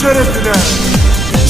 şerefine.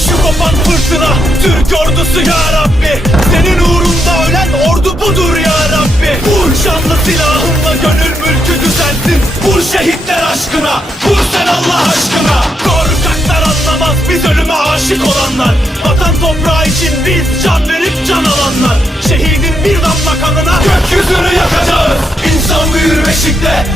Şu kopan fırtına Türk ordusu ya Rabbi. Senin uğrunda ölen ordu budur ya Rabbi. Vur şanlı silahınla gönül mülkü düzelsin. Vur şehitler aşkına Vur sen Allah aşkına. Korkaklar anlamaz biz ölüme aşık olanlar. Vatan toprağı için biz can verip can alanlar. Şehidin bir damla kanına Gökyüzünü yakacağız. İnsan büyür beşikte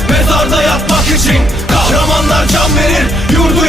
Mezarda yatmak için. Kahramanlar can verir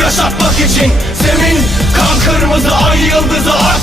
yaşatmak için Zemin kan kırmızı ay yıldızı ak.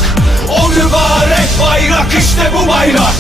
O mübarek bayrak işte bu bayrak.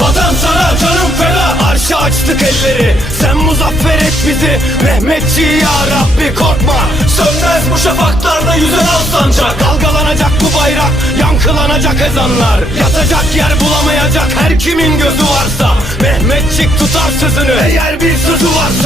Vatan sana canım feda Arşa açtık elleri. Sen muzaffer et bizi Mehmetçi ya Rabbi korkma. Sönmez bu şafaklarda yüzen al sancak. Dalgalanacak bu bayrak Yankılanacak ezanlar. Yatacak yer bulamayacak her kimin gözü varsa. Mehmetçik tutar sözünü Eğer bir sözü varsa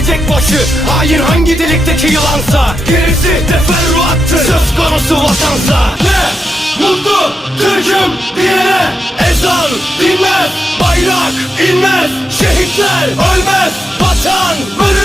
Ezilecek başı. Hain hangi delikteki yılansa. Gerisi teferruattır. Söz konusu vatansa. Ne? Mutlu Türk'üm diyene. Ezan dinmez Bayrak inmez. Şehitler ölmez Vatan bölünmez